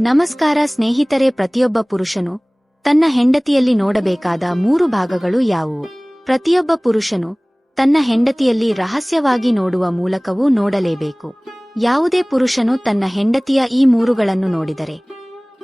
ನಮಸ್ಕಾರ ಸ್ನೇಹಿತರೆ, ಪ್ರತಿಯೊಬ್ಬ ಪುರುಷನು ತನ್ನ ಹೆಂಡತಿಯಲ್ಲಿ ನೋಡಬೇಕಾದ ಮೂರು ಭಾಗಗಳು ಯಾವುವು? ಪ್ರತಿಯೊಬ್ಬ ಪುರುಷನು ತನ್ನ ಹೆಂಡತಿಯಲ್ಲಿ ರಹಸ್ಯವಾಗಿ ನೋಡುವ ಮೂಲಕವೂ ನೋಡಲೇಬೇಕು. ಯಾವುದೇ ಪುರುಷನು ತನ್ನ ಹೆಂಡತಿಯ ಈ ಮೂರುಗಳನ್ನು ನೋಡಿದರೆ,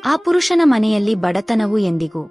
ಆ ಪುರುಷನ ಮನೆಯಲ್ಲಿ ಬಡತನವು ಎಂದಿಗೂ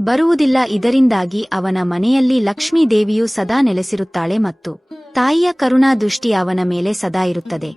ಬರುವುದಿಲ್ಲ. ಇದರಿಂದಾಗಿ ಅವನ ಮನೆಯಲ್ಲಿ ಲಕ್ಷ್ಮೀ ದೇವಿಯು ಸದಾ ನೆಲೆಸಿರುತ್ತಾಳೆ ಮತ್ತು ತಾಯಿಯ ಕರುಣಾ ದೃಷ್ಟಿ ಅವನ ಮೇಲೆ ಸದಾ ಇರುತ್ತದೆ.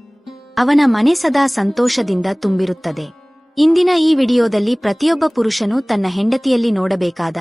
ಅವನ ಮನೆ ಸದಾ ಸಂತೋಷದಿಂದ ತುಂಬಿರುತ್ತದೆ. ಇಂದಿನ ಈ ವಿಡಿಯೋದಲ್ಲಿ ಪ್ರತಿಯೊಬ್ಬ ಪುರುಷನು ತನ್ನ ಹೆಂಡತಿಯಲ್ಲಿ ನೋಡಬೇಕಾದ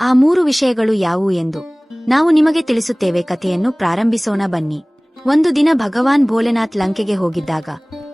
ಆ ಮೂರು ವಿಷಯಗಳು ಯಾವುವು ಎಂದು ನಾವು ನಿಮಗೆ ತಿಳಿಸುತ್ತೇವೆ. ಕಥೆಯನ್ನು ಪ್ರಾರಂಭಿಸೋಣ. ಬನ್ನಿ. ಒಂದು ದಿನ ಭಗವಾನ್ ಭೋಲೆನಾಥ್ ಲಂಕೆಗೆ ಹೋಗಿದ್ದಾಗ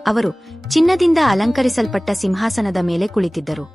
ಅವರು ಚಿನ್ನದಿಂದ ಅಲಂಕರಿಸಲ್ಪಟ್ಟ ಸಿಂಹಾಸನದ ಮೇಲೆ ಕುಳಿತಿದ್ದರು.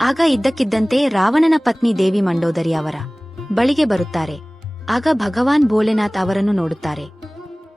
ಆಗ ಇದ್ದಕ್ಕಿದ್ದಂತೆ ರಾವಣನ ಪತ್ನಿ ದೇವಿ ಮಂಡೋದರಿ ಅವರ ಬಳಿಗೆ ಬರುತ್ತಾರೆ. ಆಗ ಭಗವಾನ್ ಭೋಲೆನಾಥ್ ಅವರನ್ನು ನೋಡುತ್ತಾರೆ.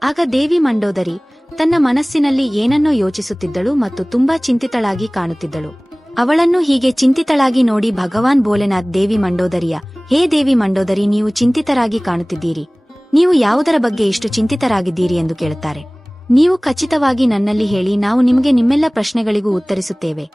ಆಗ ದೇವಿ ಮಂಡೋದರಿ ತನ್ನ ಮನಸ್ಸಿನಲ್ಲಿ ಏನನ್ನೋ ಯೋಚಿಸುತ್ತಿದ್ದಳು ಮತ್ತು ತುಂಬಾ ಚಿಂತಿತಳಾಗಿ ಕಾಣುತ್ತಿದ್ದಳು. ಅವಳನ್ನು ಹೀಗೆ ಚಿಂತಿತಳಾಗಿ ನೋಡಿ ಭಗವಾನ್ ಭೋಲೆನಾಥ್, ದೇವಿ ಮಂಡೋದರಿಯ, ಹೇ ದೇವಿ ಮಂಡೋದರಿ, ನೀವು ಚಿಂತಿತರಾಗಿ ಕಾಣುತ್ತಿದ್ದೀರಿ. ನೀವು ಯಾವುದರ ಬಗ್ಗೆ ಇಷ್ಟು ಚಿಂತಿತರಾಗಿದ್ದೀರಿ ಎಂದು ಕೇಳುತ್ತಾರೆ. ನೀವು ಖಚಿತವಾಗಿ ನನ್ನಲ್ಲಿ ಹೇಳಿ, ನಾವು ನಿಮಗೆ ನಿಮ್ಮೆಲ್ಲ ಪ್ರಶ್ನೆಗಳಿಗೂ ಉತ್ತರಿಸುತ್ತೇವೆ.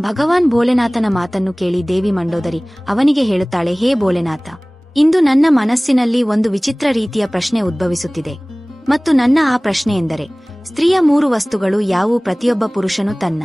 ಭಗವಾನ್ ಭೋಲೆನಾಥನ ಮಾತನ್ನು ಕೇಳಿ ದೇವಿ ಮಂಡೋದರಿ ಅವನಿಗೆ ಹೇಳುತ್ತಾಳೆ, ಹೇ ಭೋಲೆನಾಥ, ಇಂದು ನನ್ನ ಮನಸ್ಸಿನಲ್ಲಿ ಒಂದು ವಿಚಿತ್ರ ರೀತಿಯ ಪ್ರಶ್ನೆ ಉದ್ಭವಿಸುತ್ತಿದೆ. ಮತ್ತು ನನ್ನ ಆ ಪ್ರಶ್ನೆ ಎಂದರೆ ಸ್ತ್ರೀಯ ಮೂರು ವಸ್ತುಗಳು ಯಾವುವು ಪ್ರತಿಯೊಬ್ಬ ಪುರುಷನು ತನ್ನ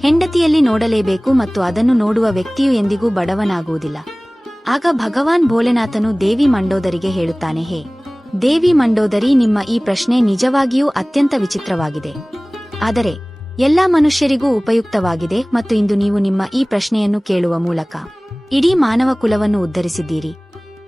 ಹೆಂಡತಿಯಲ್ಲಿ ನೋಡಲೇಬೇಕು ಮತ್ತು ಅದನ್ನು ನೋಡುವ ವ್ಯಕ್ತಿಯು ಎಂದಿಗೂ ಬಡವನಾಗುವುದಿಲ್ಲ. ಆಗ ಭಗವಾನ್ ಭೋಲೆನಾಥನು ದೇವಿ ಮಂಡೋದರಿಗೆ ಹೇಳುತ್ತಾನೆ, ಹೇ, ದೇವಿ ಮಂಡೋದರಿ, ನಿಮ್ಮ ಈ ಪ್ರಶ್ನೆ ನಿಜವಾಗಿಯೂ ಅತ್ಯಂತ ವಿಚಿತ್ರವಾಗಿದೆ. ಆದರೆ, ಎಲ್ಲಾ ಮನುಷ್ಯರಿಗೂ ಉಪಯುಕ್ತವಾಗಿದೆ ಮತ್ತು ಇಂದು ನೀವು ನಿಮ್ಮ ಈ ಪ್ರಶ್ನೆಯನ್ನು ಕೇಳುವ ಮೂಲಕ ಇಡೀ ಮಾನವ ಕುಲವನ್ನು ಉದ್ಧರಿಸಿದ್ದೀರಿ.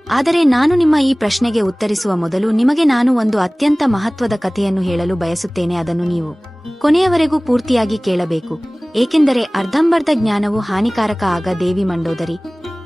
ಆದರೆ ನಾನು ನಿಮ್ಮ ಈ ಪ್ರಶ್ನೆಗೆ ಉತ್ತರಿಸುವ ಮೊದಲು ನಿಮಗೆ ನಾನು ಒಂದು ಅತ್ಯಂತ ಮಹತ್ವದ ಕಥೆಯನ್ನು ಹೇಳಲು ಬಯಸುತ್ತೇನೆ, ಅದನ್ನು ನೀವು ಕೊನೆಯವರೆಗೂ ಪೂರ್ತಿಯಾಗಿ ಕೇಳಬೇಕು. ಏಕೆಂದರೆ ಅರ್ಧಂಬರ್ಧ ಜ್ಞಾನವು ಹಾನಿಕಾರಕ ಆಗ ದೇವಿ ಮಂಡೋದರಿ.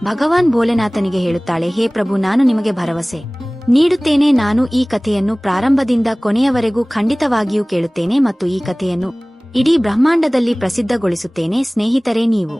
ಭಗವಾನ್ ಭೋಲೆನಾಥನಿಗೆ ಹೇಳುತ್ತಾಳೆ, ಹೇ ಪ್ರಭು, ನಾನು ನಿಮಗೆ ಭರವಸೆ ನೀಡುತ್ತೇನೆ, ನಾನು ಈ ಕಥೆಯನ್ನು ಪ್ರಾರಂಭದಿಂದ ಕೊನೆಯವರೆಗೂ ಖಂಡಿತವಾಗಿಯೂ ಕೇಳುತ್ತೇನೆ ಮತ್ತು ಈ ಕಥೆಯನ್ನು ಇಡೀ ಬ್ರಹ್ಮಾಂಡದಲ್ಲಿ ಪ್ರಸಿದ್ಧಗೊಳಿಸುತ್ತೇನೆ. ಸ್ನೇಹಿತರೇ, ನೀವು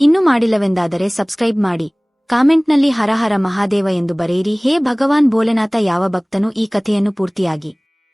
ಇನ್ನೂ ಮಾಡಿಲ್ಲವೆಂದಾದರೆ ಸಬ್ಸ್ಕ್ರೈಬ್ ಮಾಡಿ. ಕಾಮೆಂಟ್ನಲ್ಲಿ ಹರಹರ ಮಹಾದೇವ ಎಂದು ಬರೆಯಿರಿ, ಹೇ ಭಗವಾನ್ ಭೋಲೆನಾಥ, ಯಾವ ಭಕ್ತನು ಈ ಕಥೆಯನ್ನು ಪೂರ್ತಿಯಾಗಿ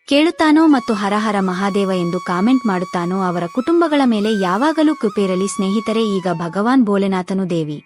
ಕೇಳುತ್ತಾನೋ ಮತ್ತು ಹರಹರ ಮಹಾದೇವ ಎಂದು ಕಾಮೆಂಟ್ ಮಾಡುತ್ತಾನೋ ಅವರ ಕುಟುಂಬಗಳ ಮೇಲೆ ಯಾವಾಗಲೂ ಕೃಪೇರಲಿ ಸ್ನೇಹಿತರೆ, ಈಗ ಭಗವಾನ್ ಭೋಲೆನಾಥನು ದೇವಿ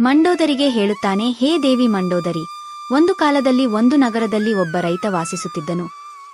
ಮಂಡೋದರಿಗೆ ಹೇಳುತ್ತಾನೆ, ಹೇ ದೇವಿ ಮಂಡೋದರಿ, ಒಂದು ಕಾಲದಲ್ಲಿ ಒಂದು ನಗರದಲ್ಲಿ ಒಬ್ಬ ರೈತ ವಾಸಿಸುತ್ತಿದ್ದನು.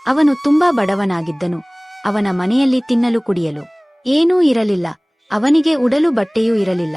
ಅವನು ತುಂಬಾ ಬಡವನಾಗಿದ್ದನು. ಅವನ ಮನೆಯಲ್ಲಿ ತಿನ್ನಲು ಕುಡಿಯಲು ಏನೂ ಇರಲಿಲ್ಲ. ಅವನಿಗೆ ಉಡಲು ಬಟ್ಟೆಯೂ ಇರಲಿಲ್ಲ.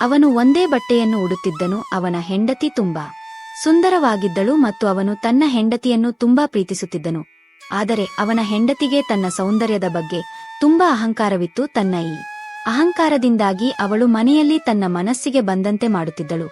ಅವನು ಒಂದೇ ಬಟ್ಟೆಯನ್ನು ಉಡುತ್ತಿದ್ದನು, ಅವನ ಹೆಂಡತಿ ತುಂಬಾ ಸುಂದರವಾಗಿದ್ದಳು ಮತ್ತು ಅವನು ತನ್ನ ಹೆಂಡತಿಯನ್ನು ತುಂಬಾ ಪ್ರೀತಿಸುತ್ತಿದ್ದನು. ಆದರೆ ಅವನ ಹೆಂಡತಿಗೆ ತನ್ನ ಸೌಂದರ್ಯದ ಬಗ್ಗೆ ತುಂಬಾ ಅಹಂಕಾರವಿತ್ತು. ತನ್ನ ಈ ಅಹಂಕಾರದಿಂದಾಗಿ ಅವಳು ಮನೆಯಲ್ಲಿ ತನ್ನ ಮನಸ್ಸಿಗೆ ಬಂದಂತೆ ಮಾಡುತ್ತಿದ್ದಳು.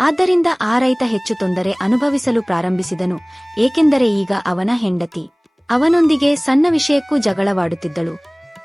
ಆದ್ದರಿಂದ ಆ ರೈತ ಹೆಚ್ಚು ತೊಂದರೆ ಅನುಭವಿಸಲು ಪ್ರಾರಂಭಿಸಿದನು, ಏಕೆಂದರೆ ಈಗ ಅವನ ಹೆಂಡತಿ ಅವನೊಂದಿಗೆ ಸಣ್ಣ ವಿಷಯಕ್ಕೂ ಜಗಳವಾಡುತ್ತಿದ್ದಳು.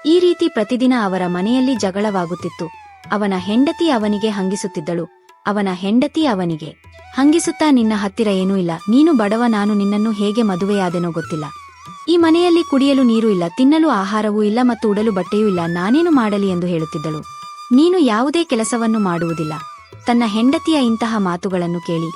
ಈ ರೀತಿ ಪ್ರತಿದಿನ ಅವರ ಮನೆಯಲ್ಲಿ ಜಗಳವಾಗುತ್ತಿತ್ತು. ಅವನ ಹೆಂಡತಿ ಅವನಿಗೆ ಹಂಗಿಸುತ್ತಿದ್ದಳು. ಅವನ ಹೆಂಡತಿ ಅವನಿಗೆ, ಹಂಗಿಸುತ್ತಾ ನಿನ್ನ ಹತ್ತಿರ ಏನೂ ಇಲ್ಲ. ನೀನು ಬಡವ, ನಾನು ನಿನ್ನನ್ನು ಹೇಗೆ ಮದುವೆಯಾದೆನೋ ಗೊತ್ತಿಲ್ಲ. ಈ ಮನೆಯಲ್ಲಿ ಕುಡಿಯಲು ನೀರು ಇಲ್ಲ, ತಿನ್ನಲು ಆಹಾರವೂ ಇಲ್ಲ ಮತ್ತು ಉಡಲು ಬಟ್ಟೆಯೂ ಇಲ್ಲ. ನಾನೇನು ಮಾಡಲಿ ಎಂದು ಹೇಳುತ್ತಿದ್ದಳು. ನೀನು ಯಾವುದೇ ಕೆಲಸವನ್ನು ಮಾಡುವುದಿಲ್ಲ. ತನ್ನ ಹೆಂಡತಿಯ ಇಂತಹ ಮಾತುಗಳನ್ನು ಕೇಳಿ.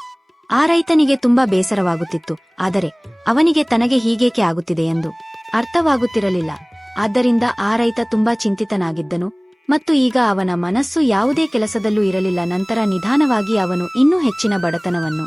ಆ ರೈತನಿಗೆ ತುಂಬಾ ಬೇಸರವಾಗುತ್ತಿತ್ತು. ಆದರೆ ಅವನಿಗೆ ತನಗೆ ಹೀಗೇಕೆ ಆಗುತ್ತಿದೆ ಎಂದು ಅರ್ಥವಾಗುತ್ತಿರಲಿಲ್ಲ. ಆದ್ದರಿಂದ ಆ ರೈತ ತುಂಬಾ ಚಿಂತಿತನಾಗಿದ್ದನು. ಮತ್ತು ಈಗ ಅವನ ಮನಸ್ಸು ಯಾವುದೇ ಕೆಲಸದಲ್ಲೂ ಇರಲಿಲ್ಲ, ನಂತರ ನಿಧಾನವಾಗಿ ಅವನು ಇನ್ನೂ ಹೆಚ್ಚಿನ ಬಡತನವನ್ನು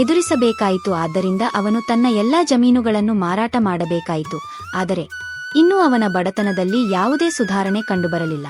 ಎದುರಿಸಬೇಕಾಯಿತು. ಆದ್ದರಿಂದ ಅವನು ತನ್ನ ಎಲ್ಲಾ ಜಮೀನುಗಳನ್ನು ಮಾರಾಟ ಮಾಡಬೇಕಾಯಿತು. ಆದರೆ ಇನ್ನೂ ಅವನ ಬಡತನದಲ್ಲಿ ಯಾವುದೇ ಸುಧಾರಣೆ ಕಂಡುಬರಲಿಲ್ಲ.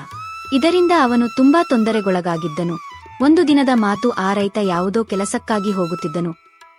ಇದರಿಂದ ಅವನು ತುಂಬಾ ತೊಂದರೆಗೊಳಗಾಗಿದ್ದನು. ಒಂದು ದಿನದ ಮಾತು ಆ ರೈತ ಯಾವುದೋ ಕೆಲಸಕ್ಕಾಗಿ ಹೋಗುತ್ತಿದ್ದನು.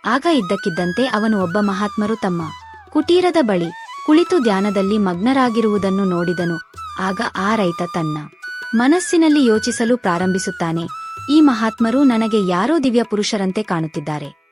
ಆಗ ಇದ್ದಕ್ಕಿದ್ದಂತೆ ಅವನು ಒಬ್ಬ ಮಹಾತ್ಮರು ತಮ್ಮ ಕುಟೀರದ ಬಳಿ ಕುಳಿತು ಧ್ಯಾನದಲ್ಲಿ ಮಗ್ನರಾಗಿರುವುದನ್ನು ನೋಡಿದನು. ಆಗ ಆ ರೈತ ತನ್ನ ಮನಸ್ಸಿನಲ್ಲಿ ಯೋಚಿಸಲು ಪ್ರಾರಂಭಿಸುತ್ತಾನೆ. ಈ ಮಹಾತ್ಮರು ನನಗೆ ಯಾರೋ ದಿವ್ಯ ಪುರುಷರಂತೆ ಕಾಣುತ್ತಿದ್ದಾರೆ.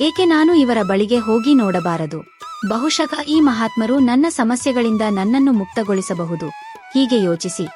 ಏಕೆ ನಾನು ಇವರ ಬಳಿಗೆ ಹೋಗಿ ನೋಡಬಾರದು? ಬಹುಶಃ ಈ ಮಹಾತ್ಮರು ನನ್ನ ಸಮಸ್ಯೆಗಳಿಂದ ನನ್ನನ್ನು ಮುಕ್ತಗೊಳಿಸಬಹುದು. ಹೀಗೆ ಯೋಚಿಸಿ.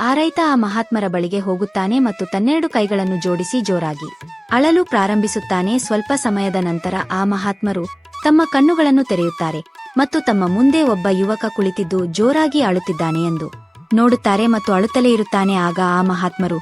ಆ ರೈತ ಆ ಮಹಾತ್ಮರ ಬಳಿಗೆ ಹೋಗುತ್ತಾನೆ ಮತ್ತು ತನ್ನೆರಡು ಕೈಗಳನ್ನು ಜೋಡಿಸಿ ಜೋರಾಗಿ. ಅಳಲು ಪ್ರಾರಂಭಿಸುತ್ತಾನೆ. ಸ್ವಲ್ಪ ಸಮಯದ ನಂತರ ಆ ಮಹಾತ್ಮರು ತಮ್ಮ ಕಣ್ಣುಗಳನ್ನು ತೆರೆಯುತ್ತಾರೆ ಮತ್ತು ತಮ್ಮ ಮುಂದೆ ಒಬ್ಬ ಯುವಕ ಕುಳಿತಿದ್ದು ಜೋರಾಗಿ ಅಳುತ್ತಿದ್ದಾನೆ ಎಂದು. ನೋಡುತ್ತಾರೆ ಮತ್ತು ಅಳುತ್ತಲೇ ಇರುತ್ತಾನೆ ಆಗ ಆ ಮಹಾತ್ಮರು,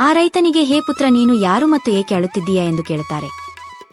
ಆ ರೈತನಿಗೆ, ಹೇ ಪುತ್ರ, ನೀನು ಯಾರು ಮತ್ತು ಏಕೆ ಅಳುತ್ತಿದ್ದೀಯಾ? ಎಂದು ಕೇಳುತ್ತಾರೆ.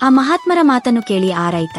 ಆ ಮಹಾತ್ಮರ ಮಾತನ್ನು ಕೇಳಿ ಆ ರೈತ,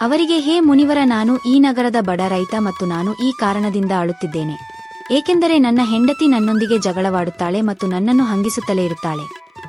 ಅವರಿಗೆ, ಹೇ ಮುನಿವರ, ನಾನು ಈ ನಗರದ ಬಡ ರೈತ ಮತ್ತು ನಾನು ಈ ಕಾರಣದಿಂದ ಅಳುತ್ತಿದ್ದೇನೆ. ಏಕೆಂದರೆ ನನ್ನ ಹೆಂಡತಿ ನನ್ನೊಂದಿಗೆ ಜಗಳವಾಡುತ್ತಾಳೆ ಮತ್ತು ನನ್ನನ್ನು ಹಂಗಿಸುತ್ತಲೇ ಇರುತ್ತಾಳೆ.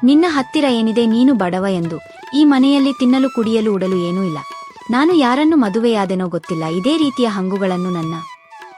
ನಿನ್ನ ಹತ್ತಿರ ಏನಿದೆ, ನೀನು ಬಡವ ಎಂದು. ಈ ಮನೆಯಲ್ಲಿ ತಿನ್ನಲು, ಕುಡಿಯಲು, ಉಡಲು ಏನೂ ಇಲ್ಲ. ನಾನು ಯಾರನ್ನು ಮದುವೆಯಾದೆನೋ ಗೊತ್ತಿಲ್ಲ. ಇದೇ ರೀತಿಯ ಹಂಗುಗಳನ್ನು ನನ್ನ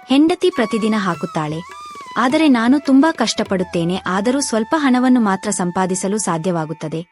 ಹೆಂಡತಿ ಪ್ರತಿದಿನ ಹಾಕುತ್ತಾಳೆ. ಆದರೆ ನಾನು ತುಂಬಾ ಕಷ್ಟಪಡುತ್ತೇನೆ, ಆದರೂ ಸ್ವಲ್ಪ ಹಣವನ್ನು ಮಾತ್ರ ಸಂಪಾದಿಸಲು ಸಾಧ್ಯವಾಗುತ್ತದೆ.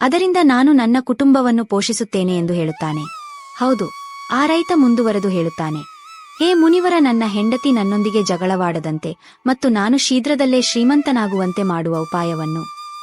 ಅದರಿಂದ ನಾನು ನನ್ನ ಕುಟುಂಬವನ್ನು ಪೋಷಿಸುತ್ತೇನೆ ಎಂದು ಹೇಳುತ್ತಾನೆ. ಹೌದು, ಆ ರೈತ ಮುಂದುವರೆದು ಹೇಳುತ್ತಾನೆ. ಹೇ ಮುನಿವರ, ನನ್ನ ಹೆಂಡತಿ ನನ್ನೊಂದಿಗೆ ಜಗಳವಾಡದಂತೆ ಮತ್ತು ನಾನು ಶೀಘ್ರದಲ್ಲೇ ಶ್ರೀಮಂತನಾಗುವಂತೆ ಮಾಡುವ ಉಪಾಯವನ್ನು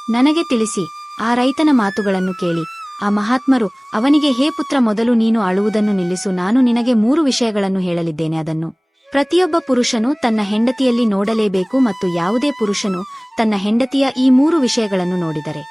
ನನಗೆ ತಿಳಿಸಿ, ಆ ರೈತನ ಮಾತುಗಳನ್ನು ಕೇಳಿ. ಆ ಮಹಾತ್ಮರು, ಅವನಿಗೆ, ಹೇ ಪುತ್ರ, ಮೊದಲು ನೀನು ಅಳುವುದನ್ನು ನಿಲ್ಲಿಸು, ನಾನು ನಿನಗೆ ಮೂರು ವಿಷಯಗಳನ್ನು ಹೇಳಲಿದ್ದೇನೆ, ಅದನ್ನು ಪ್ರತಿಯೊಬ್ಬ ಪುರುಷನು ತನ್ನ ಹೆಂಡತಿಯಲ್ಲಿ ನೋಡಲೇಬೇಕು ಮತ್ತು ಯಾವುದೇ ಪುರುಷನು ತನ್ನ ಹೆಂಡತಿಯ ಈ ಮೂರು ವಿಷಯಗಳನ್ನು ನೋಡಿದರೆ.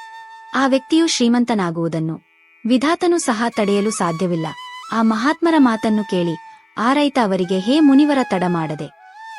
ಆ ವ್ಯಕ್ತಿಯು ಶ್ರೀಮಂತನಾಗುವುದನ್ನು. ವಿಧಾತನು ಸಹ ತಡೆಯಲು ಸಾಧ್ಯವಿಲ್ಲ. ಆ ಮಹಾತ್ಮರ ಮಾತನ್ನು ಕೇಳಿ ಆ ರೈತ ಅವರಿಗೆ ಹೇ ಮುನಿವರ ತಡ ಮಾಡದೆ.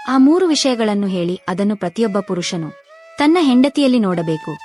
ಆ ಮೂರು ವಿಷಯಗಳನ್ನು ಹೇಳಿ, ಅದನ್ನು ಪ್ರತಿಯೊಬ್ಬ ಪುರುಷನು ತನ್ನ ಹೆಂಡತಿಯಲ್ಲಿ ನೋಡಬೇಕು.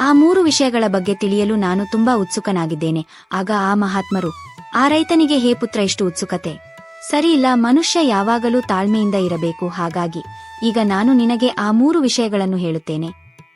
ಆ ಮೂರು ವಿಷಯಗಳ ಬಗ್ಗೆ ತಿಳಿಯಲು ನಾನು ತುಂಬಾ ಉತ್ಸುಕನಾಗಿದ್ದೇನೆ. ಆಗ ಆ ಮಹಾತ್ಮರು ಆ ರೈತನಿಗೆ ಹೇ ಪುತ್ರ, ಇಷ್ಟು ಉತ್ಸುಕತೆ. ಸರಿ ಇಲ್ಲ, ಮನುಷ್ಯ ಯಾವಾಗಲೂ ತಾಳ್ಮೆಯಿಂದ ಇರಬೇಕು. ಹಾಗಾಗಿ, ಈಗ ನಾನು ನಿನಗೆ ಆ ಮೂರು ವಿಷಯಗಳನ್ನು ಹೇಳುತ್ತೇನೆ.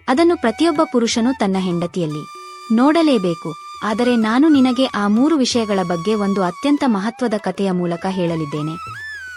ಅದನ್ನು ಪ್ರತಿಯೊಬ್ಬ ಪುರುಷನು ತನ್ನ ಹೆಂಡತಿಯಲ್ಲಿ ನೋಡಲೇಬೇಕು. ಆದರೆ ನಾನು ನಿನಗೆ ಆ ಮೂರು ವಿಷಯಗಳ ಬಗ್ಗೆ ಒಂದು ಅತ್ಯಂತ ಮಹತ್ವದ ಕಥೆಯ ಮೂಲಕ ಹೇಳಲಿದ್ದೇನೆ.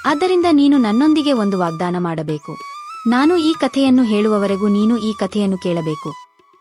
ಆದ್ದರಿಂದ ನೀನು ನನ್ನೊಂದಿಗೆ ಒಂದು ವಾಗ್ದಾನ ಮಾಡಬೇಕು. ನಾನು ಈ ಕಥೆಯನ್ನು ಹೇಳುವವರೆಗೂ ನೀನು ಈ ಕಥೆಯನ್ನು ಕೇಳಬೇಕು.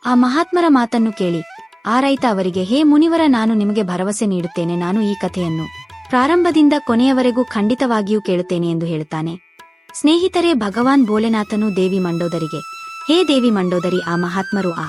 ಆ ಮಹಾತ್ಮರ ಮಾತನ್ನು ಕೇಳಿ ಆ ರೈತ ಅವರಿಗೆ, ಹೇ ಮುನಿವರ, ನಾನು ನಿಮಗೆ ಭರವಸೆ ನೀಡುತ್ತೇನೆ, ನಾನು ಈ ಕಥೆಯನ್ನು ಪ್ರಾರಂಭದಿಂದ ಕೊನೆಯವರೆಗೂ ಖಂಡಿತವಾಗಿಯೂ ಕೇಳುತ್ತೇನೆ ಎಂದು ಹೇಳುತ್ತಾನೆ. ಸ್ನೇಹಿತರೇ, ಭಗವಾನ್ ಭೋಲೆನಾಥನು ದೇವಿ ಮಂಡೋದರಿಗೆ. ಹೇ ದೇವಿ ಮಂಡೋದರಿ, ಆ ಮಹಾತ್ಮರು ಆ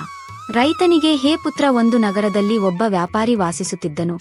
ರೈತನಿಗೆ, ಹೇ ಪುತ್ರ, ಒಂದು ನಗರದಲ್ಲಿ ಒಬ್ಬ ವ್ಯಾಪಾರಿ ವಾಸಿಸುತ್ತಿದ್ದನು.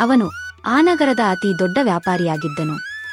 ಅವನು ಆ ನಗರದ ಅತಿ ದೊಡ್ಡ ವ್ಯಾಪಾರಿಯಾಗಿದ್ದನು.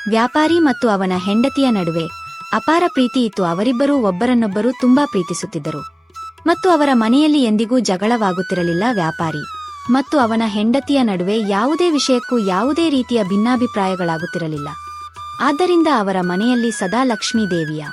ವ್ಯಾಪಾರಿ ಮತ್ತು ಅವನ ಹೆಂಡತಿಯ ನಡುವೆ ಅಪಾರ ಪ್ರೀತಿ ಇತ್ತು. ಅವರಿಬ್ಬರೂ ಒಬ್ಬರನ್ನೊಬ್ಬರು ತುಂಬಾ ಪ್ರೀತಿಸುತ್ತಿದ್ದರು. ಮತ್ತು ಅವರ ಮನೆಯಲ್ಲಿ ಎಂದಿಗೂ ಜಗಳವಾಗುತ್ತಿರಲಿಲ್ಲ ವ್ಯಾಪಾರಿ. ಮತ್ತು ಅವನ ಹೆಂಡತಿಯ ನಡುವೆ ಯಾವುದೇ ವಿಷಯಕ್ಕೂ ಯಾವುದೇ ರೀತಿಯ ಭಿನ್ನಾಭಿಪ್ರಾಯಗಳಾಗುತ್ತಿರಲಿಲ್ಲ. ಆದ್ದರಿಂದ ಅವರ ಮನೆಯಲ್ಲಿ ಸದಾ ಲಕ್ಷ್ಮೀ ದೇವಿಯ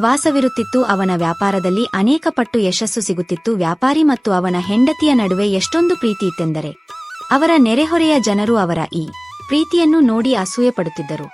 ವಾಸವಿರುತ್ತಿತ್ತು. ಅವನ ವ್ಯಾಪಾರದಲ್ಲಿ ಅನೇಕ ಪಟ್ಟು ಯಶಸ್ಸು ಸಿಗುತ್ತಿತ್ತು. ವ್ಯಾಪಾರಿ ಮತ್ತು ಅವನ ಹೆಂಡತಿಯ ನಡುವೆ ಎಷ್ಟೊಂದು ಪ್ರೀತಿ ಇತ್ತೆಂದರೆ, ಅವರ ನೆರೆಹೊರೆಯ ಜನರು ಅವರ ಈ ಪ್ರೀತಿಯನ್ನು ನೋಡಿ ಅಸೂಯೆ ಪಡುತ್ತಿದ್ದರು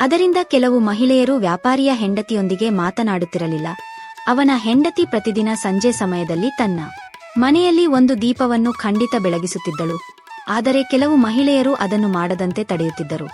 ಅದರಿಂದ ಕೆಲವು ಮಹಿಳೆಯರು ವ್ಯಾಪಾರಿಯ ಹೆಂಡತಿಯೊಂದಿಗೆ ಮಾತನಾಡುತ್ತಿರಲಿಲ್ಲ. ಅವನ ಹೆಂಡತಿ ಪ್ರತಿದಿನ ಸಂಜೆ ಸಮಯದಲ್ಲಿ ತನ್ನ ಮನೆಯಲ್ಲಿ ಒಂದು ದೀಪವನ್ನು ಖಂಡಿತ ಬೆಳಗಿಸುತ್ತಿದ್ದಳು. ಆದರೆ ಕೆಲವು ಮಹಿಳೆಯರು ಅದನ್ನು ಮಾಡದಂತೆ ತಡೆಯುತ್ತಿದ್ದರು.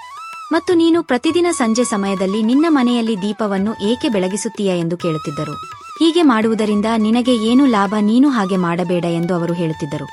ಮತ್ತು ನೀನು ಪ್ರತಿದಿನ ಸಂಜೆ ಸಮಯದಲ್ಲಿ ನಿನ್ನ ಮನೆಯಲ್ಲಿ ದೀಪವನ್ನು ಏಕೆ ಬೆಳಗಿಸುತ್ತೀಯ ಎಂದು ಕೇಳುತ್ತಿದ್ದರು. ಹೀಗೆ ಮಾಡುವುದರಿಂದ ನಿನಗೆ ಏನು ಲಾಭ ನೀನು ಹಾಗೆ ಮಾಡಬೇಡ ಎಂದು ಅವರು ಹೇಳುತ್ತಿದ್ದರು.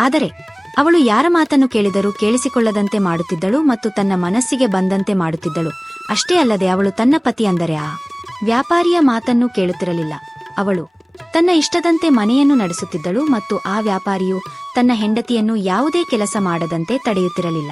ಆದರೆ ಅವಳು ಯಾರ ಮಾತನ್ನು ಕೇಳಿದರೂ ಕೇಳಿಸಿಕೊಳ್ಳದಂತೆ ಮಾಡುತ್ತಿದ್ದಳು ಮತ್ತು ತನ್ನ ಮನಸ್ಸಿಗೆ ಬಂದಂತೆ ಮಾಡುತ್ತಿದ್ದಳು. ಅಷ್ಟೇ ಅಲ್ಲದೆ ಅವಳು ತನ್ನ ಪತಿ ಅಂದರೆ ಆ ವ್ಯಾಪಾರಿಯ ಮಾತನ್ನು ಕೇಳುತ್ತಿರಲಿಲ್ಲ. ಅವಳು ತನ್ನ ಇಷ್ಟದಂತೆ ಮನೆಯನ್ನು ನಡೆಸುತ್ತಿದ್ದಳು ಮತ್ತು ಆ ವ್ಯಾಪಾರಿಯು ತನ್ನ ಹೆಂಡತಿಯನ್ನು ಯಾವುದೇ ಕೆಲಸ ಮಾಡದಂತೆ ತಡೆಯುತ್ತಿರಲಿಲ್ಲ.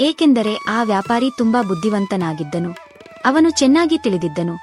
ಏಕೆಂದರೆ ಆ ವ್ಯಾಪಾರಿ ತುಂಬಾ ಬುದ್ಧಿವಂತನಾಗಿದ್ದನು. ಅವನು ಚೆನ್ನಾಗಿ ತಿಳಿದಿದ್ದನು.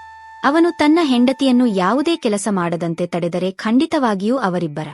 ಅವನು ತನ್ನ ಹೆಂಡತಿಯನ್ನು ಯಾವುದೇ ಕೆಲಸ ಮಾಡದಂತೆ ತಡೆದರೆ ಖಂಡಿತವಾಗಿಯೂ ಅವರಿಬ್ಬರ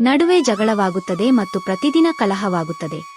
ನಡುವೆ ಜಗಳವಾಗುತ್ತದೆ ಮತ್ತು ಪ್ರತಿದಿನ ಕಲಹವಾಗುತ್ತದೆ.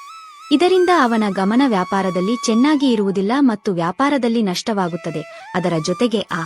ಇದರಿಂದ ಅವನ ಗಮನ ವ್ಯಾಪಾರದಲ್ಲಿ ಚೆನ್ನಾಗಿ ಇರುವುದಿಲ್ಲ ಮತ್ತು ವ್ಯಾಪಾರದಲ್ಲಿ ನಷ್ಟವಾಗುತ್ತದೆ. ಅದರ ಜೊತೆಗೆ ಆ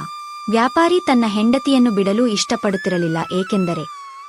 ವ್ಯಾಪಾರಿ ತನ್ನ ಹೆಂಡತಿಯನ್ನು ಬಿಡಲು ಇಷ್ಟಪಡುತ್ತಿರಲಿಲ್ಲ, ಏಕೆಂದರೆ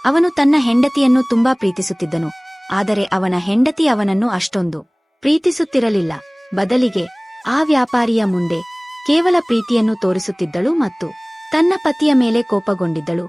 ಅವನು ತನ್ನ ಹೆಂಡತಿಯನ್ನು ತುಂಬಾ ಪ್ರೀತಿಸುತ್ತಿದ್ದನು. ಆದರೆ ಅವನ ಹೆಂಡತಿ ಅವನನ್ನು ಅಷ್ಟೊಂದು ಪ್ರೀತಿಸುತ್ತಿರಲಿಲ್ಲ. ಬದಲಿಗೆ ಆ ವ್ಯಾಪಾರಿಯ ಮುಂದೆ ಕೇವಲ ಪ್ರೀತಿಯನ್ನು ತೋರಿಸುತ್ತಿದ್ದಳು ಮತ್ತು ತನ್ನ ಪತಿಯ ಮೇಲೆ ಕೋಪಗೊಂಡಿದ್ದಳು.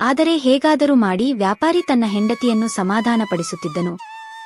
ಆದರೆ ಹೇಗಾದರೂ ಮಾಡಿ ವ್ಯಾಪಾರಿ ತನ್ನ ಹೆಂಡತಿಯನ್ನು ಸಮಾಧಾನಪಡಿಸುತ್ತಿದ್ದನು.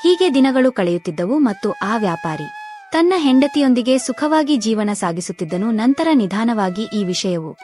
ಹೀಗೆ ದಿನಗಳು ಕಳೆಯುತ್ತಿದ್ದವು ಮತ್ತು ಆ ವ್ಯಾಪಾರಿ ತನ್ನ ಹೆಂಡತಿಯೊಂದಿಗೆ ಸುಖವಾಗಿ ಜೀವನ ಸಾಗಿಸುತ್ತಿದ್ದನು. ನಂತರ ನಿಧಾನವಾಗಿ ಈ ವಿಷಯವು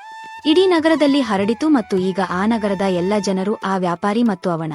ಇಡೀ ನಗರದಲ್ಲಿ ಹರಡಿತು ಮತ್ತು ಈಗ ಆ ನಗರದ ಎಲ್ಲ ಜನರು, ಆ ವ್ಯಾಪಾರಿ ಮತ್ತು ಅವನ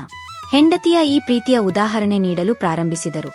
ಹೆಂಡತಿಯ ಈ ಪ್ರೀತಿಯ ಉದಾಹರಣೆ ನೀಡಲು ಪ್ರಾರಂಭಿಸಿದರು.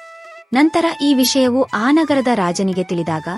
ನಂತರ ಈ ವಿಷಯವು ಆ ನಗರದ ರಾಜನಿಗೆ ತಿಳಿದಾಗ,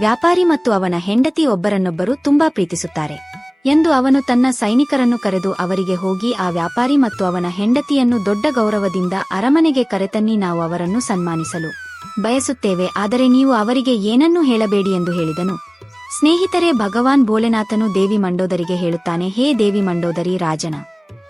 ವ್ಯಾಪಾರಿ ಮತ್ತು ಅವನ ಹೆಂಡತಿ ಒಬ್ಬರನ್ನೊಬ್ಬರು ತುಂಬಾ ಪ್ರೀತಿಸುತ್ತಾರೆ ಎಂದು ಅವನು ತನ್ನ ಸೈನಿಕರನ್ನು ಕರೆದು ಅವರಿಗೆ ಹೋಗಿ ಆ ವ್ಯಾಪಾರಿ ಮತ್ತು ಅವನ ಹೆಂಡತಿಯನ್ನು ದೊಡ್ಡ ಗೌರವದಿಂದ ಅರಮನೆಗೆ ಕರೆತನ್ನಿ, ನಾವು ಅವರನ್ನು ಸನ್ಮಾನಿಸಲು ಬಯಸುತ್ತೇವೆ, ಆದರೆ ನೀವು ಅವರಿಗೆ ಏನನ್ನೂ ಹೇಳಬೇಡಿ ಎಂದು ಹೇಳಿದನು. ಸ್ನೇಹಿತರೆ, ಭಗವಾನ್ ಭೋಲೆನಾಥನು ದೇವಿ ಮಂಡೋದರಿಗೆ ಹೇಳುತ್ತಾನೆ, ಹೇ ದೇವಿ ಮಂಡೋದರಿ, ರಾಜನ!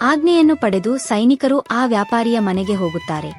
ಆಜ್ಞೆಯನ್ನು ಪಡೆದು ಸೈನಿಕರು ಆ ವ್ಯಾಪಾರಿಯ ಮನೆಗೆ ಹೋಗುತ್ತಾರೆ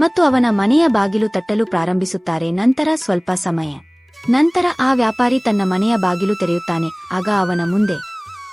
ಮತ್ತು ಅವನ ಮನೆಯ ಬಾಗಿಲು ತಟ್ಟಲು ಪ್ರಾರಂಭಿಸುತ್ತಾರೆ. ನಂತರ ಸ್ವಲ್ಪ ಸಮಯ. ನಂತರ ಆ ವ್ಯಾಪಾರಿ ತನ್ನ ಮನೆಯ ಬಾಗಿಲು ತೆರೆಯುತ್ತಾನೆ. ಆಗ ಅವನ ಮುಂದೆ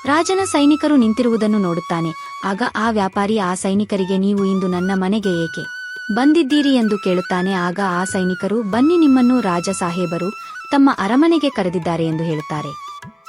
ರಾಜನ ಸೈನಿಕರು ನಿಂತಿರುವುದನ್ನು ನೋಡುತ್ತಾನೆ. ಆಗ ಆ ವ್ಯಾಪಾರಿ, ಆ ಸೈನಿಕರಿಗೆ ನೀವು ಇಂದು ನನ್ನ ಮನೆಗೆ ಏಕೆ ಬಂದಿದ್ದೀರಿ? ಎಂದು ಕೇಳುತ್ತಾನೆ. ಆಗ ಆ ಸೈನಿಕರು, ಬನ್ನಿ ನಿಮ್ಮನ್ನು ರಾಜ ಸಾಹೇಬರು ತಮ್ಮ ಅರಮನೆಗೆ ಕರೆದಿದ್ದಾರೆ ಎಂದು ಹೇಳುತ್ತಾರೆ.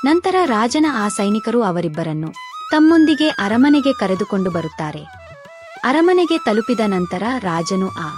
ನಂತರ ರಾಜನ ಆ ಸೈನಿಕರು ಅವರಿಬ್ಬರನ್ನು ತಮ್ಮೊಂದಿಗೆ ಅರಮನೆಗೆ ಕರೆದುಕೊಂಡು ಬರುತ್ತಾರೆ. ಅರಮನೆಗೆ ತಲುಪಿದ ನಂತರ ರಾಜನು ಆ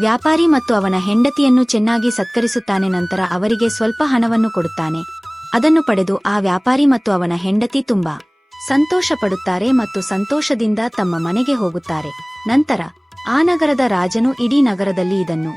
ವ್ಯಾಪಾರಿ ಮತ್ತು ಅವನ ಹೆಂಡತಿಯನ್ನು ಚೆನ್ನಾಗಿ ಸತ್ಕರಿಸುತ್ತಾನೆ ನಂತರ ಅವರಿಗೆ ಸ್ವಲ್ಪ ಹಣವನ್ನು ಕೊಡುತ್ತಾನೆ. ಅದನ್ನು ಪಡೆದು ಆ ವ್ಯಾಪಾರಿ ಮತ್ತು ಅವನ ಹೆಂಡತಿ ತುಂಬಾ ಸಂತೋಷ ಪಡುತ್ತಾರೆ ಮತ್ತು ಸಂತೋಷದಿಂದ ತಮ್ಮ ಮನೆಗೆ ಹೋಗುತ್ತಾರೆ. ನಂತರ ಆ ನಗರದ ರಾಜನು ಇಡೀ ನಗರದಲ್ಲಿ ಇದನ್ನು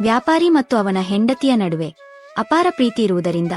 ವ್ಯಾಪಾರಿ ಮತ್ತು ಅವನ ಹೆಂಡತಿಯ ನಡುವೆ ಅಪಾರ ಪ್ರೀತಿ ಇರುವುದರಿಂದ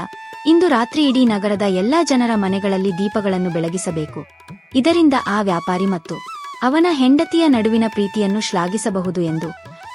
ಇಂದು ರಾತ್ರಿ ಇಡೀ ನಗರದ ಎಲ್ಲಾ ಜನರ ಮನೆಗಳಲ್ಲಿ ದೀಪಗಳನ್ನು ಬೆಳಗಿಸಬೇಕು. ಇದರಿಂದ ಆ ವ್ಯಾಪಾರಿ ಮತ್ತು ಅವನ ಹೆಂಡತಿಯ ನಡುವಿನ ಪ್ರೀತಿಯನ್ನು ಶ್ಲಾಘಿಸಬಹುದು ಎಂದು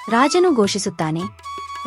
ರಾಜನು ಘೋಷಿಸುತ್ತಾನೆ.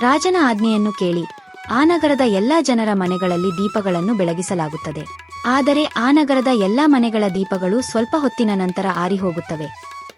ರಾಜನ ಆಜ್ಞೆಯನ್ನು ಕೇಳಿ ಆ ನಗರದ ಎಲ್ಲಾ ಜನರ ಮನೆಗಳಲ್ಲಿ ದೀಪಗಳನ್ನು ಬೆಳಗಿಸಲಾಗುತ್ತದೆ. ಆದರೆ ಆ ನಗರದ ಎಲ್ಲಾ ಮನೆಗಳ ದೀಪಗಳು ಸ್ವಲ್ಪ ಹೊತ್ತಿನ ನಂತರ ಆರಿಹೋಗುತ್ತವೆ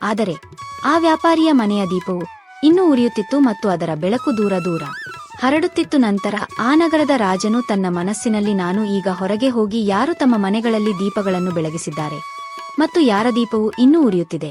ಆದರೆ ಆ ವ್ಯಾಪಾರಿಯ ಮನೆಯ ದೀಪವು ಇನ್ನೂ ಉರಿಯುತ್ತಿತ್ತು ಮತ್ತು ಅದರ ಬೆಳಕು ದೂರ ದೂರ. ಹರಡುತ್ತಿತ್ತು ನಂತರ ಆ ನಗರದ ರಾಜನು ತನ್ನ ಮನಸ್ಸಿನಲ್ಲಿ ನಾನು ಈಗ ಹೊರಗೆ ಹೋಗಿ ಯಾರು ತಮ್ಮ ಮನೆಗಳಲ್ಲಿ ದೀಪಗಳನ್ನು ಬೆಳಗಿಸಿದ್ದಾರೆ ಮತ್ತು ಯಾರ ದೀಪವು ಇನ್ನೂ ಉರಿಯುತ್ತಿದೆ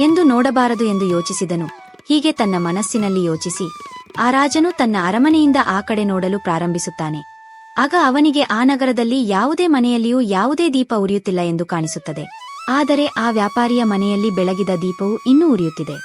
ಎಂದು ನೋಡಬಾರದು ಎಂದು ಯೋಚಿಸಿದನು. ಹೀಗೆ ತನ್ನ ಮನಸ್ಸಿನಲ್ಲಿ ಯೋಚಿಸಿ ಆ ರಾಜನು ತನ್ನ ಅರಮನೆಯಿಂದ ಆ ಕಡೆ ನೋಡಲು ಪ್ರಾರಂಭಿಸುತ್ತಾನೆ. ಆಗ ಅವನಿಗೆ ಆ ನಗರದಲ್ಲಿ ಯಾವುದೇ ಮನೆಯಲ್ಲಿಯೂ ಯಾವುದೇ ದೀಪ ಉರಿಯುತ್ತಿಲ್ಲ ಎಂದು ಕಾಣಿಸುತ್ತದೆ. ಆದರೆ ಆ ವ್ಯಾಪಾರಿಯ ಮನೆಯಲ್ಲಿ ಬೆಳಗಿದ ದೀಪವು ಇನ್ನೂ ಉರಿಯುತ್ತಿದೆ.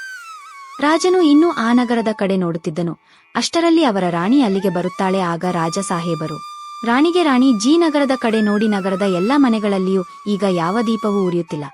ರಾಜನು ಇನ್ನೂ ಆ ನಗರದ ಕಡೆ ನೋಡುತ್ತಿದ್ದನು. ಅಷ್ಟರಲ್ಲಿ ಅವರ ರಾಣಿ ಅಲ್ಲಿಗೆ ಬರುತ್ತಾಳೆ ಆಗ ರಾಜ ಸಾಹೇಬರು. ರಾಣಿಗೆ ರಾಣಿ ಜಿ ನಗರದ ಕಡೆ ನೋಡಿ ನಗರದ ಎಲ್ಲಾ ಮನೆಗಳಲ್ಲಿಯೂ ಈಗ ಯಾವ ದೀಪವೂ ಉರಿಯುತ್ತಿಲ್ಲ.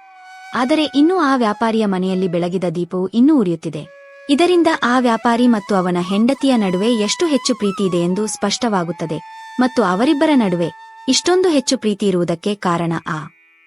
ಆದರೆ ಇನ್ನೂ ಆ ವ್ಯಾಪಾರಿಯ ಮನೆಯಲ್ಲಿ ಬೆಳಗಿದ ದೀಪವು ಇನ್ನೂ ಉರಿಯುತ್ತಿದೆ. ಇದರಿಂದ ಆ ವ್ಯಾಪಾರಿ ಮತ್ತು ಅವನ ಹೆಂಡತಿಯ ನಡುವೆ ಎಷ್ಟು ಹೆಚ್ಚು ಪ್ರೀತಿ ಇದೆ ಎಂದು ಸ್ಪಷ್ಟವಾಗುತ್ತದೆ. ಮತ್ತು ಅವರಿಬ್ಬರ ನಡುವೆ ಇಷ್ಟೊಂದು ಹೆಚ್ಚು ಪ್ರೀತಿ ಇರುವುದಕ್ಕೆ ಕಾರಣ ಆ.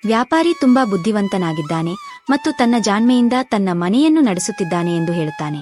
ವ್ಯಾಪಾರಿ ತುಂಬಾ ಬುದ್ಧಿವಂತನಾಗಿದ್ದಾನೆ ಮತ್ತು ತನ್ನ ಜಾಣ್ಮೆಯಿಂದ ತನ್ನ ಮನೆಯನ್ನು ನಡೆಸುತ್ತಿದ್ದಾನೆ ಎಂದು ಹೇಳುತ್ತಾನೆ.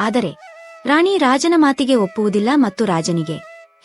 ಆದರೆ ರಾಣಿ ರಾಜನ ಮಾತಿಗೆ ಒಪ್ಪುವುದಿಲ್ಲ ಮತ್ತು ರಾಜನಿಗೆ,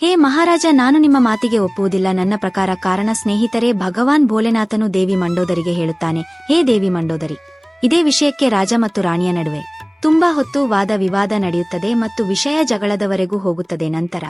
ಹೇ ಮಹಾರಾಜ, ನಾನು ನಿಮ್ಮ ಮಾತಿಗೆ ಒಪ್ಪುವುದಿಲ್ಲ. ನನ್ನ ಪ್ರಕಾರ ಕಾರಣ ಸ್ನೇಹಿತರೇ, ಭಗವಾನ್ ಭೋಲೆನಾಥನು ದೇವಿ ಮಂಡೋದರಿಗೆ ಹೇಳುತ್ತಾನೆ. ಹೇ ದೇವಿ ಮಂಡೋದರಿ, ಇದೇ ವಿಷಯಕ್ಕೆ ರಾಜ ಮತ್ತು ರಾಣಿಯ ನಡುವೆ ತುಂಬಾ ಹೊತ್ತು ವಾದ ವಿವಾದ ನಡೆಯುತ್ತದೆ ಮತ್ತು ವಿಷಯ ಜಗಳದವರೆಗೂ ಹೋಗುತ್ತದೆ. ನಂತರ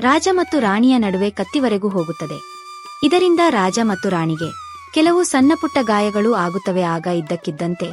ರಾಜ ಮತ್ತು ರಾಣಿಯ ನಡುವೆ ಕತ್ತಿವರೆಗೂ ಹೋಗುತ್ತದೆ. ಇದರಿಂದ ರಾಜ ಮತ್ತು ರಾಣಿಗೆ ಕೆಲವು ಸಣ್ಣಪುಟ್ಟ ಗಾಯಗಳು ಆಗುತ್ತವೆ. ಆಗ ಇದ್ದಕ್ಕಿದ್ದಂತೆ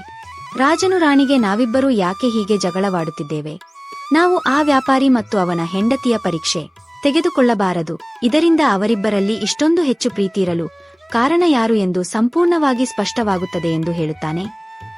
ರಾಜನು ರಾಣಿಗೆ ನಾವಿಬ್ಬರೂ ಯಾಕೆ ಹೀಗೆ ಜಗಳವಾಡುತ್ತಿದ್ದೇವೆ? ನಾವು ಆ ವ್ಯಾಪಾರಿ ಮತ್ತು ಅವನ ಹೆಂಡತಿಯ ಪರೀಕ್ಷೆ ತೆಗೆದುಕೊಳ್ಳಬಾರದು. ಇದರಿಂದ ಅವರಿಬ್ಬರಲ್ಲಿ ಇಷ್ಟೊಂದು ಹೆಚ್ಚು ಪ್ರೀತಿ ಇರಲು ಕಾರಣ ಯಾರು ಎಂದು ಸಂಪೂರ್ಣವಾಗಿ ಸ್ಪಷ್ಟವಾಗುತ್ತದೆ ಎಂದು ಹೇಳುತ್ತಾನೆ.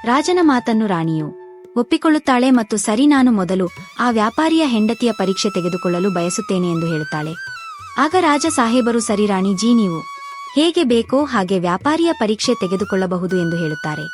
ರಾಜನ ಮಾತನ್ನು ರಾಣಿಯು ಒಪ್ಪಿಕೊಳ್ಳುತ್ತಾಳೆ ಮತ್ತು ಸರಿ ನಾನು ಮೊದಲು ಆ ವ್ಯಾಪಾರಿಯ ಹೆಂಡತಿಯ ಪರೀಕ್ಷೆ ತೆಗೆದುಕೊಳ್ಳಲು ಬಯಸುತ್ತೇನೆ ಎಂದು ಹೇಳುತ್ತಾಳೆ. ಆಗ ರಾಜ ಸಾಹೇಬರು, ಸರಿ ರಾಣಿ ಜೀ, ನೀವು ಹೇಗೆ ಬೇಕೋ ಹಾಗೆ ವ್ಯಾಪಾರಿಯ ಪರೀಕ್ಷೆ ತೆಗೆದುಕೊಳ್ಳಬಹುದು ಎಂದು ಹೇಳುತ್ತಾರೆ.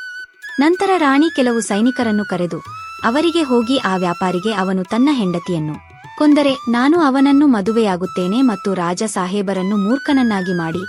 ನಂತರ ರಾಣಿ ಕೆಲವು ಸೈನಿಕರನ್ನು ಕರೆದು ಅವರಿಗೆ ಹೋಗಿ ಆ ವ್ಯಾಪಾರಿಗೆ ಅವನು ತನ್ನ ಹೆಂಡತಿಯನ್ನು ಕೊಂದರೆ ನಾನು ಅವನನ್ನು ಮದುವೆಯಾಗುತ್ತೇನೆ ಮತ್ತು ರಾಜ ಸಾಹೇಬರನ್ನು ಮೂರ್ಖನನ್ನಾಗಿ ಮಾಡಿ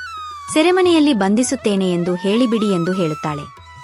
ಸೆರೆಮನೆಯಲ್ಲಿ ಬಂಧಿಸುತ್ತೇನೆ ಎಂದು ಹೇಳಿಬಿಡಿ ಎಂದು ಹೇಳುತ್ತಾಳೆ.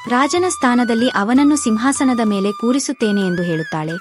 ರಾಜನ ಸ್ಥಾನದಲ್ಲಿ ಅವನನ್ನು ಸಿಂಹಾಸನದ ಮೇಲೆ ಕೂರಿಸುತ್ತೇನೆ ಎಂದು ಹೇಳುತ್ತಾಳೆ.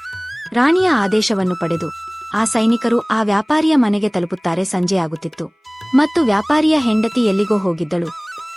ರಾಣಿಯ ಆದೇಶವನ್ನು ಪಡೆದು ಆ ಸೈನಿಕರು ಆ ವ್ಯಾಪಾರಿಯ ಮನೆಗೆ ತಲುಪುತ್ತಾರೆ ಸಂಜೆಯಾಗುತ್ತಿತ್ತು ಮತ್ತು ವ್ಯಾಪಾರಿಯ ಹೆಂಡತಿ ಎಲ್ಲಿಗೋ ಹೋಗಿದ್ದಳು.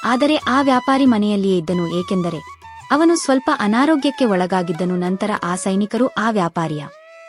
ಆದರೆ ಆ ವ್ಯಾಪಾರಿ ಮನೆಯಲ್ಲಿಯೇ ಇದ್ದನು, ಏಕೆಂದರೆ ಅವನು ಸ್ವಲ್ಪ ಅನಾರೋಗ್ಯಕ್ಕೆ ಒಳಗಾಗಿದ್ದನು. ನಂತರ ಆ ಸೈನಿಕರು, ಆ ವ್ಯಾಪಾರಿಯ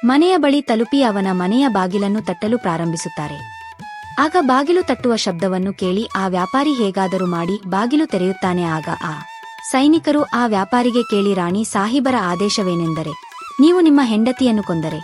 ಮನೆಯ ಬಳಿ ತಲುಪಿ ಅವನ ಮನೆಯ ಬಾಗಿಲನ್ನು ತಟ್ಟಲು ಪ್ರಾರಂಭಿಸುತ್ತಾರೆ. ಆಗ ಬಾಗಿಲು ತಟ್ಟುವ ಶಬ್ದವನ್ನು ಕೇಳಿ ಆ ವ್ಯಾಪಾರಿ ಹೇಗಾದರೂ ಮಾಡಿ ಬಾಗಿಲು ತೆರೆಯುತ್ತಾನೆ. ಆಗ ಆ ಸೈನಿಕರು ಆ ವ್ಯಾಪಾರಿಗೆ ಕೇಳಿ, ರಾಣಿ, ಸಾಹಿಬರ ಆದೇಶವೇನೆಂದರೆ ನೀವು ನಿಮ್ಮ ಹೆಂಡತಿಯನ್ನು ಕೊಂದರೆ,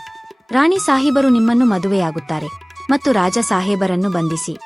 ರಾಣಿ ಸಾಹಿಬರು ನಿಮ್ಮನ್ನು ಮದುವೆಯಾಗುತ್ತಾರೆ ಮತ್ತು ರಾಜ ಸಾಹೇಬರನ್ನು ಬಂಧಿಸಿ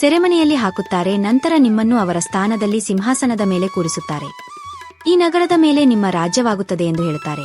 ಸೆರೆಮನೆಯಲ್ಲಿ ಹಾಕುತ್ತಾರೆ. ನಂತರ ನಿಮ್ಮನ್ನು ಅವರ ಸ್ಥಾನದಲ್ಲಿ ಸಿಂಹಾಸನದ ಮೇಲೆ ಕೂರಿಸುತ್ತಾರೆ. ಈ ನಗರದ ಮೇಲೆ ನಿಮ್ಮ ರಾಜ್ಯವಾಗುತ್ತದೆ ಎಂದು ಹೇಳುತ್ತಾರೆ.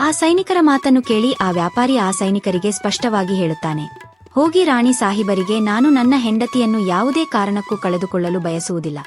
ಆ ಸೈನಿಕರ ಮಾತನ್ನು ಕೇಳಿ ಆ ವ್ಯಾಪಾರಿ ಆ ಸೈನಿಕರಿಗೆ ಸ್ಪಷ್ಟವಾಗಿ ಹೇಳುತ್ತಾನೆ. ಹೋಗಿ ರಾಣಿ ಸಾಹಿಬರಿಗೆ, ನಾನು ನನ್ನ ಹೆಂಡತಿಯನ್ನು ಯಾವುದೇ ಕಾರಣಕ್ಕೂ ಕಳೆದುಕೊಳ್ಳಲು ಬಯಸುವುದಿಲ್ಲ.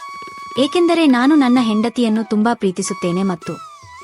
ಏಕೆಂದರೆ ನಾನು ನನ್ನ ಹೆಂಡತಿಯನ್ನು ತುಂಬಾ ಪ್ರೀತಿಸುತ್ತೇನೆ ಮತ್ತು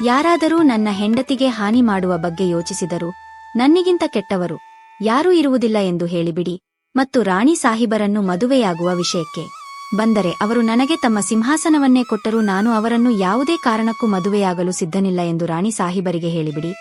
ಯಾರಾದರೂ ನನ್ನ ಹೆಂಡತಿಗೆ ಹಾನಿ ಮಾಡುವ ಬಗ್ಗೆ ಯೋಚಿಸಿದರು ನನ್ನಿಗಿಂತ ಕೆಟ್ಟವರು ಯಾರೂ ಇರುವುದಿಲ್ಲ ಎಂದು ಹೇಳಿಬಿಡಿ ಮತ್ತು ರಾಣಿ ಸಾಹಿಬರನ್ನು ಮದುವೆಯಾಗುವ ವಿಷಯಕ್ಕೆ. ಬಂದರೆ ಅವರು ನನಗೆ ತಮ್ಮ ಸಿಂಹಾಸನವನ್ನೇ ಕೊಟ್ಟರೂ ನಾನು ಅವರನ್ನು ಯಾವುದೇ ಕಾರಣಕ್ಕೂ ಮದುವೆಯಾಗಲು ಸಿದ್ಧನಿಲ್ಲ ಎಂದು ರಾಣಿ ಸಾಹಿಬರಿಗೆ ಹೇಳಿಬಿಡಿ.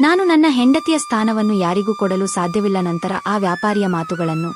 ನಾನು ನನ್ನ ಹೆಂಡತಿಯ ಸ್ಥಾನವನ್ನು ಯಾರಿಗೂ ಕೊಡಲು ಸಾಧ್ಯವಿಲ್ಲ ನಂತರ ಆ ವ್ಯಾಪಾರಿಯ ಮಾತುಗಳನ್ನು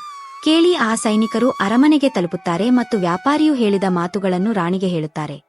ಕೇಳಿ ಆ ಸೈನಿಕರು ಅರಮನೆಗೆ ತಲುಪುತ್ತಾರೆ ಮತ್ತು ವ್ಯಾಪಾರಿಯು ಹೇಳಿದ ಮಾತುಗಳನ್ನು ರಾಣಿಗೆ ಹೇಳುತ್ತಾರೆ.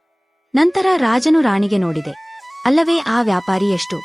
ನಂತರ ರಾಜನು ರಾಣಿಗೆ ನೋಡಿದೆ. ಅಲ್ಲವೇ ಆ ವ್ಯಾಪಾರಿ ಎಷ್ಟು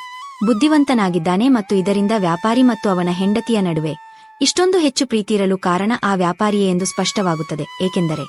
ಬುದ್ಧಿವಂತನಾಗಿದ್ದಾನೆ ಮತ್ತು ಇದರಿಂದ ವ್ಯಾಪಾರಿ ಮತ್ತು ಅವನ ಹೆಂಡತಿಯ ನಡುವೆ ಇಷ್ಟೊಂದು ಹೆಚ್ಚು ಪ್ರೀತಿಯಿರಲು ಕಾರಣ ಆ ವ್ಯಾಪಾರಿಯೇ ಎಂದು ಸ್ಪಷ್ಟವಾಗುತ್ತದೆ, ಏಕೆಂದರೆ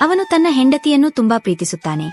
ಅವನು ತನ್ನ ಹೆಂಡತಿಯನ್ನು ತುಂಬಾ ಪ್ರೀತಿಸುತ್ತಾನೆ.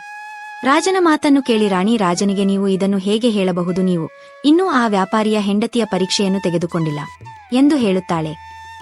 ರಾಜನ ಮಾತನ್ನು ಕೇಳಿ ರಾಣಿ, ರಾಜನಿಗೆ ನೀವು ಇದನ್ನು ಹೇಗೆ ಹೇಳಬಹುದು ನೀವು? ಇನ್ನೂ ಆ ವ್ಯಾಪಾರಿಯ ಹೆಂಡತಿಯ ಪರೀಕ್ಷೆಯನ್ನು ತೆಗೆದುಕೊಂಡಿಲ್ಲ ಎಂದು ಹೇಳುತ್ತಾಳೆ.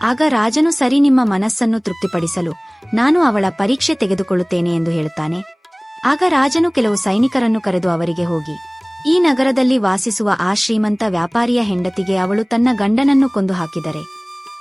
ಆಗ ರಾಜನು ಸರಿ ನಿಮ್ಮ ಮನಸ್ಸನ್ನು ತೃಪ್ತಿಪಡಿಸಲು ನಾನು ಅವಳ ಪರೀಕ್ಷೆ ತೆಗೆದುಕೊಳ್ಳುತ್ತೇನೆ ಎಂದು ಹೇಳುತ್ತಾನೆ. ಆಗ ರಾಜನು ಕೆಲವು ಸೈನಿಕರನ್ನು ಕರೆದು ಅವರಿಗೆ ಹೋಗಿ, ಈ ನಗರದಲ್ಲಿ ವಾಸಿಸುವ ಆ ಶ್ರೀಮಂತ ವ್ಯಾಪಾರಿಯ ಹೆಂಡತಿಗೆ ಅವಳು ತನ್ನ ಗಂಡನನ್ನು ಕೊಂದು ಹಾಕಿದರೆ.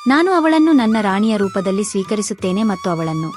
ನಾನು ಅವಳನ್ನು ನನ್ನ ರಾಣಿಯ ರೂಪದಲ್ಲಿ ಸ್ವೀಕರಿಸುತ್ತೇನೆ ಮತ್ತು ಅವಳನ್ನು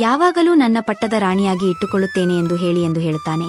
ಯಾವಾಗಲೂ ನನ್ನ ಪಟ್ಟದ ರಾಣಿಯಾಗಿ ಇಟ್ಟುಕೊಳ್ಳುತ್ತೇನೆ ಎಂದು ಹೇಳಿ ಎಂದು ಹೇಳುತ್ತಾನೆ.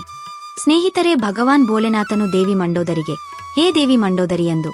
ಸ್ನೇಹಿತರೇ, ಭಗವಾನ್ ಭೋಲೆನಾಥನು ದೇವಿ ಮಂಡೋದರಿಗೆ, ಹೇ ದೇವಿ ಮಂಡೋದರಿ ಎಂದು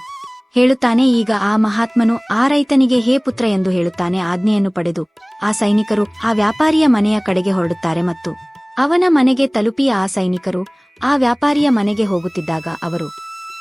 ಹೇಳುತ್ತಾನೆ. ಈಗ ಆ ಮಹಾತ್ಮನು, ಆ ರೈತನಿಗೆ ಹೇ ಪುತ್ರ ಎಂದು ಹೇಳುತ್ತಾನೆ. ಆಜ್ಞೆಯನ್ನು ಪಡೆದು ಆ ಸೈನಿಕರು ಆ ವ್ಯಾಪಾರಿಯ ಮನೆಯ ಕಡೆಗೆ ಹೊರಡುತ್ತಾರೆ ಮತ್ತು ಅವನ ಮನೆಗೆ ತಲುಪಿ ಆ ಸೈನಿಕರು ಆ ವ್ಯಾಪಾರಿಯ ಮನೆಗೆ ಹೋಗುತ್ತಿದ್ದಾಗ ಅವರು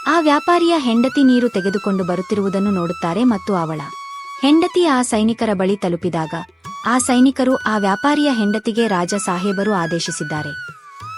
ಆ ವ್ಯಾಪಾರಿಯ ಹೆಂಡತಿ ನೀರು ತೆಗೆದುಕೊಂಡು ಬರುತ್ತಿರುವುದನ್ನು ನೋಡುತ್ತಾರೆ ಮತ್ತು ಅವಳ ಹೆಂಡತಿ ಆ ಸೈನಿಕರ ಬಳಿ ತಲುಪಿದಾಗ, ಆ ಸೈನಿಕರು ಆ ವ್ಯಾಪಾರಿಯ ಹೆಂಡತಿಗೆ ರಾಜ ಸಾಹೇಬರು ಆದೇಶಿಸಿದ್ದಾರೆ.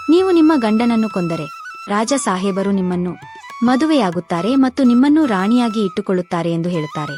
ನೀವು ನಿಮ್ಮ ಗಂಡನನ್ನು ಕೊಂದರೆ, ರಾಜ ಸಾಹೇಬರು ನಿಮ್ಮನ್ನು ಮದುವೆಯಾಗುತ್ತಾರೆ ಮತ್ತು ನಿಮ್ಮನ್ನು ರಾಣಿಯಾಗಿ ಇಟ್ಟುಕೊಳ್ಳುತ್ತಾರೆ ಎಂದು ಹೇಳುತ್ತಾರೆ.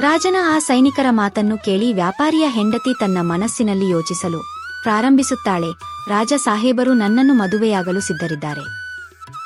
ರಾಜನ ಆ ಸೈನಿಕರ ಮಾತನ್ನು ಕೇಳಿ ವ್ಯಾಪಾರಿಯ ಹೆಂಡತಿ ತನ್ನ ಮನಸ್ಸಿನಲ್ಲಿ ಯೋಚಿಸಲು ಪ್ರಾರಂಭಿಸುತ್ತಾಳೆ, ರಾಜ ಸಾಹೇಬರು ನನ್ನನ್ನು ಮದುವೆಯಾಗಲು ಸಿದ್ಧರಿದ್ದಾರೆ.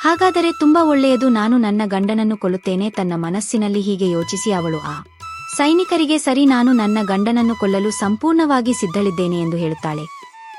ಹಾಗಾದರೆ ತುಂಬಾ ಒಳ್ಳೆಯದು, ನಾನು ನನ್ನ ಗಂಡನನ್ನು ಕೊಲ್ಲುತ್ತೇನೆ, ತನ್ನ ಮನಸ್ಸಿನಲ್ಲಿ ಹೀಗೆ ಯೋಚಿಸಿ ಅವಳು ಆ ಸೈನಿಕರಿಗೆ ಸರಿ ನಾನು ನನ್ನ ಗಂಡನನ್ನು ಕೊಲ್ಲಲು ಸಂಪೂರ್ಣವಾಗಿ ಸಿದ್ಧಳಿದ್ದೇನೆ ಎಂದು ಹೇಳುತ್ತಾಳೆ.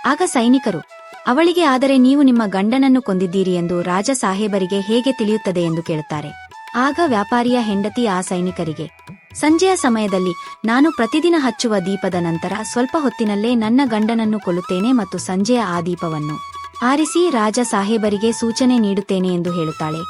ಆಗ ಸೈನಿಕರು, ಅವಳಿಗೆ ಆದರೆ ನೀವು ನಿಮ್ಮ ಗಂಡನನ್ನು ಕೊಂದಿದ್ದೀರಿ ಎಂದು ರಾಜ ಸಾಹೇಬರಿಗೆ ಹೇಗೆ ತಿಳಿಯುತ್ತದೆ ಎಂದು ಕೇಳುತ್ತಾರೆ. ಆಗ ವ್ಯಾಪಾರಿಯ ಹೆಂಡತಿ ಆ ಸೈನಿಕರಿಗೆ, ಸಂಜೆಯ ಸಮಯದಲ್ಲಿ ನಾನು ಪ್ರತಿದಿನ ಹಚ್ಚುವ ದೀಪದ ನಂತರ ಸ್ವಲ್ಪ ಹೊತ್ತಿನಲ್ಲೇ ನನ್ನ ಗಂಡನನ್ನು ಕೊಲ್ಲುತ್ತೇನೆ ಮತ್ತು ಸಂಜೆಯ ಆ ದೀಪವನ್ನು ಆರಿಸಿ ರಾಜ ಸಾಹೇಬರಿಗೆ ಸೂಚನೆ ನೀಡುತ್ತೇನೆ ಎಂದು ಹೇಳುತ್ತಾಳೆ.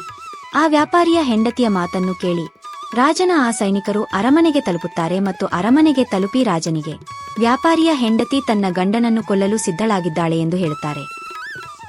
ಆ ವ್ಯಾಪಾರಿಯ ಹೆಂಡತಿಯ ಮಾತನ್ನು ಕೇಳಿ ರಾಜನ ಆ ಸೈನಿಕರು ಅರಮನೆಗೆ ತಲುಪುತ್ತಾರೆ ಮತ್ತು ಅರಮನೆಗೆ ತಲುಪಿ ರಾಜನಿಗೆ, ವ್ಯಾಪಾರಿಯ ಹೆಂಡತಿ ತನ್ನ ಗಂಡನನ್ನು ಕೊಲ್ಲಲು ಸಿದ್ಧಳಾಗಿದ್ದಾಳೆ ಎಂದು ಹೇಳುತ್ತಾರೆ.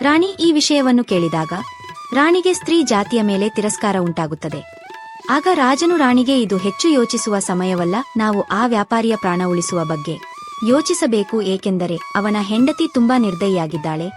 ರಾಣಿ ಈ ವಿಷಯವನ್ನು ಕೇಳಿದಾಗ, ರಾಣಿಗೆ ಸ್ತ್ರೀ ಜಾತಿಯ ಮೇಲೆ ತಿರಸ್ಕಾರ ಉಂಟಾಗುತ್ತದೆ. ಆಗ ರಾಜನು ರಾಣಿಗೆ, ಇದು ಹೆಚ್ಚು ಯೋಚಿಸುವ ಸಮಯವಲ್ಲ, ನಾವು ಆ ವ್ಯಾಪಾರಿಯ ಪ್ರಾಣ ಉಳಿಸುವ ಬಗ್ಗೆ ಯೋಚಿಸಬೇಕು, ಏಕೆಂದರೆ ಅವನ ಹೆಂಡತಿ ತುಂಬಾ ನಿರ್ದಯಿಯಾಗಿದ್ದಾಳೆ.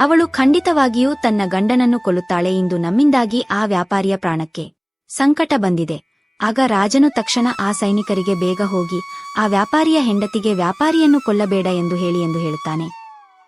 ಅವಳು ಖಂಡಿತವಾಗಿಯೂ ತನ್ನ ಗಂಡನನ್ನು ಕೊಲ್ಲುತ್ತಾಳೆ ಇಂದು ನಮ್ಮಿಂದಾಗಿ ಆ ವ್ಯಾಪಾರಿಯ ಪ್ರಾಣಕ್ಕೆ ಸಂಕಟ ಬಂದಿದೆ. ಆಗ ರಾಜನು ತಕ್ಷಣ ಆ ಸೈನಿಕರಿಗೆ ಬೇಗ ಹೋಗಿ, ಆ ವ್ಯಾಪಾರಿಯ ಹೆಂಡತಿಗೆ ವ್ಯಾಪಾರಿಯನ್ನು ಕೊಲ್ಲಬೇಡ ಎಂದು ಹೇಳಿ ಎಂದು ಹೇಳುತ್ತಾನೆ.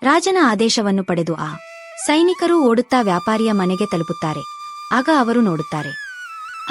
ರಾಜನ ಆದೇಶವನ್ನು ಪಡೆದು ಆ ಸೈನಿಕರು ಓಡುತ್ತಾ ವ್ಯಾಪಾರಿಯ ಮನೆಗೆ ತಲುಪುತ್ತಾರೆ. ಆಗ ಅವರು ನೋಡುತ್ತಾರೆ.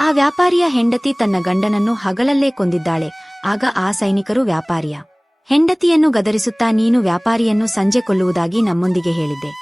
ಆ ವ್ಯಾಪಾರಿಯ ಹೆಂಡತಿ ತನ್ನ ಗಂಡನನ್ನು ಹಗಲಲ್ಲೇ ಕೊಂದಿದ್ದಾಳೆ. ಆಗ ಆ ಸೈನಿಕರು ವ್ಯಾಪಾರಿಯ ಹೆಂಡತಿಯನ್ನು ಗದರಿಸುತ್ತಾ ನೀನು ವ್ಯಾಪಾರಿಯನ್ನು ಸಂಜೆ ಕೊಲ್ಲುವುದಾಗಿ ನಮ್ಮೊಂದಿಗೆ ಹೇಳಿದ್ದೆ.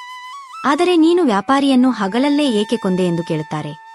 ಆದರೆ ನೀನು ವ್ಯಾಪಾರಿಯನ್ನು ಹಗಲಲ್ಲೇ ಏಕೆ ಕೊಂದೆ ಎಂದು ಕೇಳುತ್ತಾರೆ.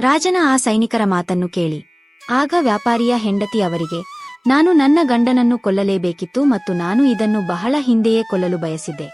ರಾಜನ ಆ ಸೈನಿಕರ ಮಾತನ್ನು ಕೇಳಿ ಆಗ ವ್ಯಾಪಾರಿಯ ಹೆಂಡತಿ ಅವರಿಗೆ, ನಾನು ನನ್ನ ಗಂಡನನ್ನು ಕೊಲ್ಲಲೇಬೇಕಿತ್ತು ಮತ್ತು ನಾನು ಇದನ್ನು ಬಹಳ ಹಿಂದೆಯೇ ಕೊಲ್ಲಲು ಬಯಸಿದ್ದೆ.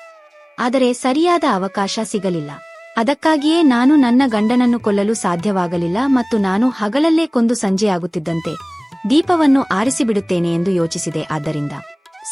ಆದರೆ ಸರಿಯಾದ ಅವಕಾಶ ಸಿಗಲಿಲ್ಲ. ಅದಕ್ಕಾಗಿಯೇ ನಾನು ನನ್ನ ಗಂಡನನ್ನು ಕೊಲ್ಲಲು ಸಾಧ್ಯವಾಗಲಿಲ್ಲ ಮತ್ತು ನಾನು ಹಗಲಲ್ಲೇ ಕೊಂದು ಸಂಜೆಯಾಗುತ್ತಿದ್ದಂತೆ ದೀಪವನ್ನು ಆರಿಸಿಬಿಡುತ್ತೇನೆ ಎಂದು ಯೋಚಿಸಿದೆ. ಆದ್ದರಿಂದ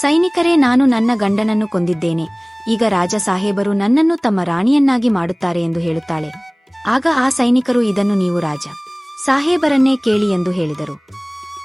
ಸೈನಿಕರೇ, ನಾನು ನನ್ನ ಗಂಡನನ್ನು ಕೊಂದಿದ್ದೇನೆ. ಈಗ ರಾಜ ಸಾಹೇಬರು ನನ್ನನ್ನು ತಮ್ಮ ರಾಣಿಯನ್ನಾಗಿ ಮಾಡುತ್ತಾರೆ ಎಂದು ಹೇಳುತ್ತಾಳೆ. ಆಗ ಆ ಸೈನಿಕರು, ಇದನ್ನು ನೀವು ರಾಜ ಸಾಹೇಬರನ್ನೇ ಕೇಳಿ ಎಂದು ಹೇಳಿದರು.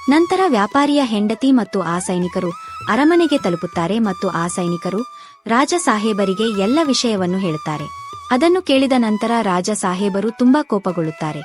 ನಂತರ ವ್ಯಾಪಾರಿಯ ಹೆಂಡತಿ ಮತ್ತು ಆ ಸೈನಿಕರು ಅರಮನೆಗೆ ತಲುಪುತ್ತಾರೆ ಮತ್ತು ಆ ಸೈನಿಕರು ರಾಜ ಸಾಹೇಬರಿಗೆ ಎಲ್ಲ ವಿಷಯವನ್ನು ಹೇಳುತ್ತಾರೆ. ಅದನ್ನು ಕೇಳಿದ ನಂತರ ರಾಜ ಸಾಹೇಬರು ತುಂಬಾ ಕೋಪಗೊಳ್ಳುತ್ತಾರೆ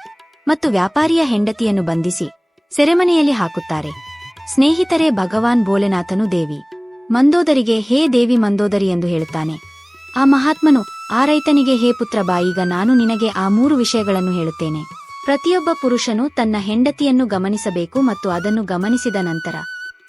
ಮತ್ತು ವ್ಯಾಪಾರಿಯ ಹೆಂಡತಿಯನ್ನು ಬಂಧಿಸಿ ಸೆರೆಮನೆಯಲ್ಲಿ ಹಾಕುತ್ತಾರೆ. ಸ್ನೇಹಿತರೇ, ಭಗವಾನ್ ಭೋಲೆನಾಥನು ದೇವಿ. ಮಂದೋದರಿಗೆ, ಹೇ ದೇವಿ ಮಂದೋದರಿ ಎಂದು ಹೇಳುತ್ತಾನೆ. ಆ ಮಹಾತ್ಮನು, ಆ ರೈತನಿಗೆ, ಹೇ ಪುತ್ರ ಬಾ ಈಗ ನಾನು ನಿನಗೆ ಆ ಮೂರು ವಿಷಯಗಳನ್ನು ಹೇಳುತ್ತೇನೆ. ಪ್ರತಿಯೊಬ್ಬ ಪುರುಷನು ತನ್ನ ಹೆಂಡತಿಯನ್ನು ಗಮನಿಸಬೇಕು ಮತ್ತು ಅದನ್ನು ಗಮನಿಸಿದ ನಂತರ,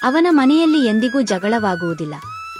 ಅವನ ಮನೆಯಲ್ಲಿ ಎಂದಿಗೂ ಜಗಳವಾಗುವುದಿಲ್ಲ.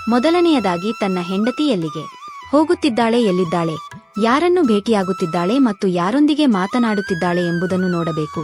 ಮೊದಲನೆಯದಾಗಿ ತನ್ನ ಹೆಂಡತಿ ಎಲ್ಲಿಗೆ ಹೋಗುತ್ತಿದ್ದಾಳೆ, ಎಲ್ಲಿದ್ದಾಳೆ, ಯಾರನ್ನು ಭೇಟಿಯಾಗುತ್ತಿದ್ದಾಳೆ ಮತ್ತು ಯಾರೊಂದಿಗೆ ಮಾತನಾಡುತ್ತಿದ್ದಾಳೆ ಎಂಬುದನ್ನು ನೋಡಬೇಕು.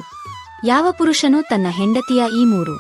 ಯಾವ ಪುರುಷನು ತನ್ನ ಹೆಂಡತಿಯ ಈ ಮೂರು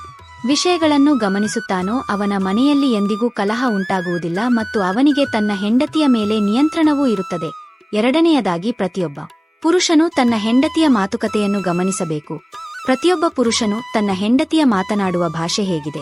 ವಿಷಯಗಳನ್ನು ಗಮನಿಸುತ್ತಾನೋ, ಅವನ ಮನೆಯಲ್ಲಿ ಎಂದಿಗೂ ಕಲಹ ಉಂಟಾಗುವುದಿಲ್ಲ ಮತ್ತು ಅವನಿಗೆ ತನ್ನ ಹೆಂಡತಿಯ ಮೇಲೆ ನಿಯಂತ್ರಣವೂ ಇರುತ್ತದೆ. ಎರಡನೆಯದಾಗಿ ಪ್ರತಿಯೊಬ್ಬ ಪುರುಷನು ತನ್ನ ಹೆಂಡತಿಯ ಮಾತುಕತೆಯನ್ನು ಗಮನಿಸಬೇಕು. ಪ್ರತಿಯೊಬ್ಬ ಪುರುಷನು ತನ್ನ ಹೆಂಡತಿಯ ಮಾತನಾಡುವ ಭಾಷೆ ಹೇಗಿದೆ.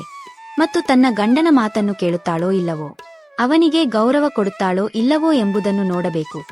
ಮತ್ತು ತನ್ನ ಗಂಡನ ಮಾತನ್ನು ಕೇಳುತ್ತಾಳೋ ಇಲ್ಲವೋ? ಅವನಿಗೆ ಗೌರವ ಕೊಡುತ್ತಾಳೋ ಇಲ್ಲವೋ ಎಂಬುದನ್ನು ನೋಡಬೇಕು.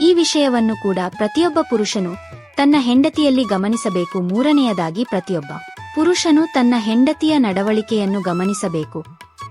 ಈ ವಿಷಯವನ್ನು ಕೂಡ ಪ್ರತಿಯೊಬ್ಬ ಪುರುಷನು ತನ್ನ ಹೆಂಡತಿಯಲ್ಲಿ ಗಮನಿಸಬೇಕು. ಮೂರನೆಯದಾಗಿ ಪ್ರತಿಯೊಬ್ಬ ಪುರುಷನು ತನ್ನ ಹೆಂಡತಿಯ ನಡವಳಿಕೆಯನ್ನು ಗಮನಿಸಬೇಕು.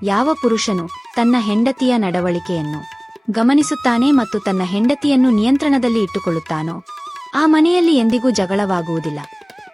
ಯಾವ ಪುರುಷನು ತನ್ನ ಹೆಂಡತಿಯ ನಡವಳಿಕೆಯನ್ನು ಗಮನಿಸುತ್ತಾನೆ ಮತ್ತು ತನ್ನ ಹೆಂಡತಿಯನ್ನು ನಿಯಂತ್ರಣದಲ್ಲಿ ಇಟ್ಟುಕೊಳ್ಳುತ್ತಾನೋ? ಆ ಮನೆಯಲ್ಲಿ ಎಂದಿಗೂ ಜಗಳವಾಗುವುದಿಲ್ಲ.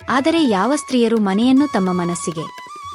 ಆದರೆ ಯಾವ ಸ್ತ್ರೀಯರು ಮನೆಯನ್ನು ತಮ್ಮ ಮನಸ್ಸಿಗೆ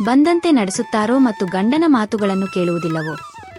ಬಂದಂತೆ ನಡೆಸುತ್ತಾರೋ ಮತ್ತು ಗಂಡನ ಮಾತುಗಳನ್ನು ಕೇಳುವುದಿಲ್ಲವೋ,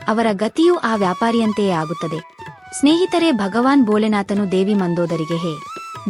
ಅವರ ಗತಿಯೂ ಆ ವ್ಯಾಪಾರಿಯಂತೆಯೇ ಆಗುತ್ತದೆ. ಸ್ನೇಹಿತರೇ, ಭಗವಾನ್ ಭೋಲೆನಾಥನು ದೇವಿ ಮಂದೋದರಿಗೆ, ಹೇ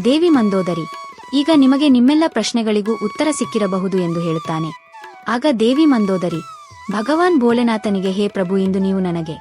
ದೇವಿ ಮಂದೋದರಿ, ಈಗ ನಿಮಗೆ ನಿಮ್ಮೆಲ್ಲ ಪ್ರಶ್ನೆಗಳಿಗೂ ಉತ್ತರ ಸಿಕ್ಕಿರಬಹುದು ಎಂದು ಹೇಳುತ್ತಾನೆ. ಆಗ ದೇವಿ ಮಂದೋದರಿ, ಭಗವಾನ್ ಭೋಲೆನಾಥನಿಗೆ, ಹೇ ಪ್ರಭು, ಇಂದು ನೀವು ನನಗೆ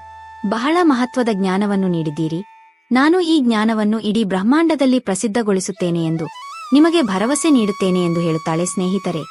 ಬಹಳ ಮಹತ್ವದ ಜ್ಞಾನವನ್ನು ನೀಡಿದ್ದೀರಿ. ನಾನು ಈ ಜ್ಞಾನವನ್ನು ಇಡೀ ಬ್ರಹ್ಮಾಂಡದಲ್ಲಿ ಪ್ರಸಿದ್ಧಗೊಳಿಸುತ್ತೇನೆ ಎಂದು ನಿಮಗೆ ಭರವಸೆ ನೀಡುತ್ತೇನೆ ಎಂದು ಹೇಳುತ್ತಾಳೆ ಸ್ನೇಹಿತರೆ.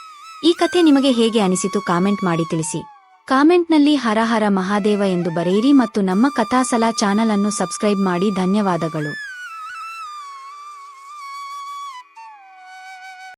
ಈ ಕಥೆ ನಿಮಗೆ ಹೇಗೆ ಅನಿಸಿತು ಕಾಮೆಂಟ್ ಮಾಡಿ ತಿಳಿಸಿ. ಕಾಮೆಂಟ್ನಲ್ಲಿ ಹರ ಹರ ಮಹಾದೇವ ಎಂದು ಬರೆಯಿರಿ ಮತ್ತು ನಮ್ಮ ಕಥಾಸಲ ಚಾನಲ್ ಅನ್ನು ಸಬ್ಸ್ಕ್ರೈಬ್ ಮಾಡಿ ಧನ್ಯವಾದಗಳು.